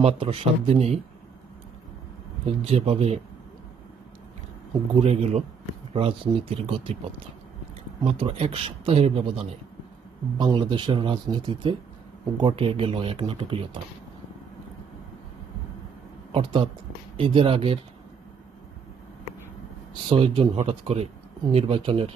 মাত্র সাত দিনেই যেভাবে ঘুরে গেল রাজনীতির গতিপথ। মাত্র এক সপ্তাহের ব্যবধানে বাংলাদেশের রাজনীতিতে ঘটে গেল এক নাটকীয়তা। অর্থাৎ ঈদের আগের ছয় জুন হঠাৎ করে নির্বাচনের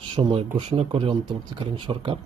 সময় ঘোষণা করে অন্তর্বর্তীকালীন সরকার।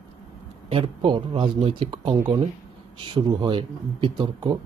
এরপর রাজনৈতিক অঙ্গনে শুরু হয় বিতর্ক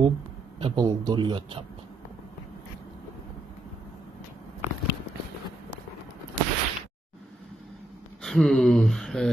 ক্ষোভ এবং দলীয় চাপ।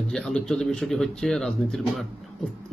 যে আলোচ্য যে বিষয়টি হচ্ছে, রাজনীতির মাঠ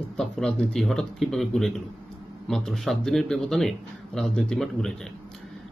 উত্তাপ রাজনীতি হঠাৎ কীভাবে ঘুরে গেল? মাত্র সাত দিনের ব্যবধানে রাজনীতি মাঠ ঘুরে যায়।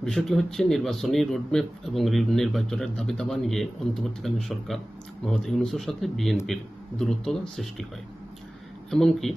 বিষয়টি হচ্ছে, নির্বাচনী রোডম্যাপ এবং নির্বাচনের দাবি দাবা নিয়ে অন্তর্বর্তীকালীন সরকার মোহাম্মদ ইউনুসের সাথে বিএনপির দূরত্বতা সৃষ্টি হয়। এমনকি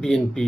বিএনপি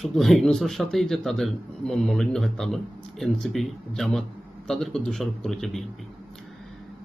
শুধু ইউনুসের সাথেই যে তাদের মন মলিন্য হয় তা নয়, এনসিপি, জামাত তাদেরকে দোষারোপ করেছে বিএনপি।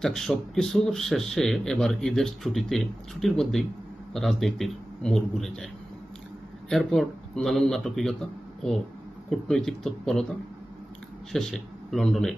যাক সব কিছুর শেষে এবার ঈদের ছুটিতে, ছুটির মধ্যেই রাজনীতির মোড় ঘুরে যায়। এরপর নানান নাটকীয়তা ও কূটনৈতিক তৎপরতা শেষে লন্ডনে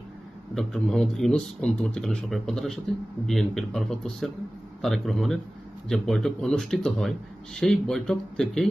ডক্টর মোহাম্মদ ইউনুস অন্তর্বর্তীকালীন সরকার প্রধানের সাথে বিএনপির ভারপ্রাপ্ত চেয়ারম্যান তারেক রহমানের যে বৈঠক অনুষ্ঠিত হয়, সেই বৈঠক থেকেই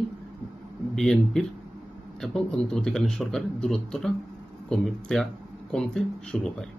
বিএনপির এবং অন্তর্বর্তীকালীন সরকারের দূরত্বটা কমতে কমতে শুরু হয়।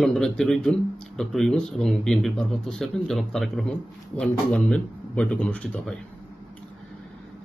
লন্ডনের তেরোই জুন ডক্টর ইউনুস এবং বিএনপির ভারপ্রাপ্ত চেয়ারম্যান জনাব Tarek Rahman one to one man বৈঠক অনুষ্ঠিত হয়।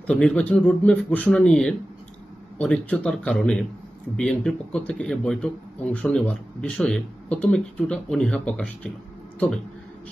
তো নির্বাচনী রোডম্যাপ ঘোষণা নিয়ে অনিশ্চয়তার কারণে বিএনপির পক্ষ থেকে এ বৈঠক অংশ নেওয়ার বিষয়ে প্রথমে কিছুটা অনীহা প্রকাশ ছিল। তবে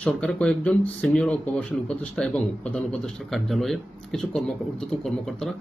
সরকারের কয়েকজন সিনিয়র ও প্রভাবশালী উপদেষ্টা এবং প্রধান উপদেষ্টার কার্যালয়ে কিছু কর্ম ঊর্ধ্বতন কর্মকর্তারা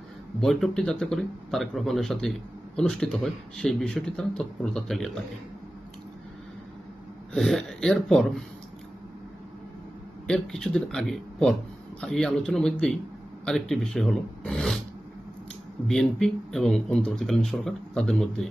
বৈঠকটি যাতে করে তারেক রহমানের সাথে অনুষ্ঠিত হয়, সেই বিষয়টি তারা তৎপরতা চালিয়ে থাকে। এরপর, এর কিছুদিন আগে পর, এই আলোচনার মধ্যেই আরেকটি বিষয় হলো, বিএনপি এবং অন্তর্বর্তীকালীন সরকার তাদের মধ্যে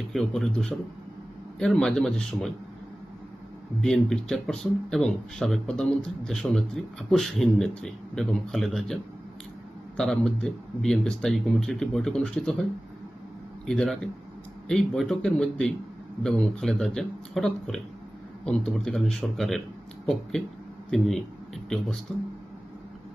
একে অপরের দোষারোপ। এর মাঝে মাঝে সময় বিএনপির চেয়ারপারসন এবং সাবেক প্রধানমন্ত্রী দেশনেত্রী আপোষহীন নেত্রী বেগম খালেদা জিয়া। তার মধ্যে বিএনপি স্থায়ী কমিটির একটি বৈঠক অনুষ্ঠিত হয় ঈদের আগে। এই বৈঠকের মধ্যেই বেগম খালেদা জিয়া হঠাৎ করে অন্তর্বর্তীকালীন সরকারের পক্ষে তিনি একটি অবস্থান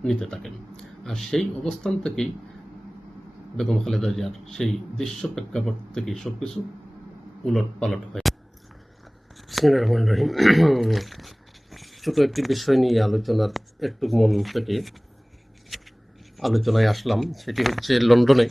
নিতে থাকেন। আর সেই অবস্থান থেকেই বেগম খালেদা জিয়ার সেই দৃশ্য প্রেক্ষাপট থেকেই সবকিছু উলট পালট হয় বিসমিল্লাহির রহমানির রহিম। ছোট একটি বিষয় নিয়ে আলোচনার একটু মন থেকে আলোচনায় আসলাম, সেটি হচ্ছে লন্ডনে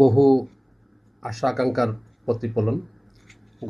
বহু আশা আকাঙ্ক্ষার প্রতিফলন।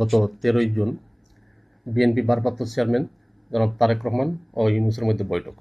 গত তেরোই জুন বিএনপি ভারপ্রাপ্ত চেয়ারম্যান জনাব তারেক রহমান ও ইউনুসের মধ্যে বৈঠক।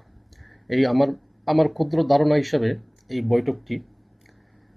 এই আমার আমার ক্ষুদ্র ধারণা হিসাবে এই বৈঠকটি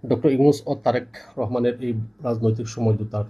ডক্টর ইউনুস ও তারেক রহমানের এই রাজনৈতিক সমঝোতার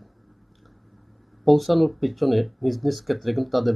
পৌঁছানোর পিছনে নিজ নিজ ক্ষেত্রে কিন্তু তাদের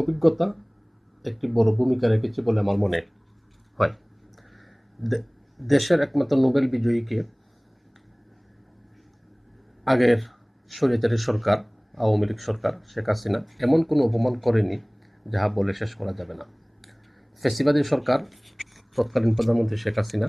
অভিজ্ঞতা একটি বড় ভূমিকা রেখেছে বলে আমার মনে হয়। দেশের একমাত্র নোবেল বিজয়ীকে আগের স্বৈরাচারী সরকার, আওয়ামী লীগ সরকার শেখ হাসিনা এমন কোনো অপমান করেনি যাহা বলে শেষ করা যাবে না। ফেসিবাদী সরকার, তৎকালীন প্রধানমন্ত্রী শেখ হাসিনা,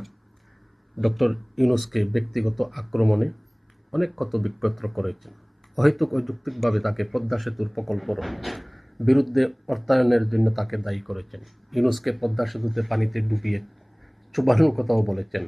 ডক্টর ইউনুসকে ব্যক্তিগত আক্রমণে অনেক ক্ষত বিক্ষত করেছেন। অহেতুক অযৌক্তিকভাবে তাকে পদ্মা সেতুর প্রকল্পর বিরুদ্ধে অর্থায়নের জন্য তাকে দায়ী করেছেন। ইউনুসকে পদ্মা সেতুতে পানিতে ডুবিয়ে চুবানোর কথাও বলেছেন।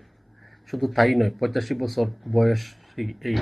শুধু তাই নয়, পঁচাশি বছর বয়সী এই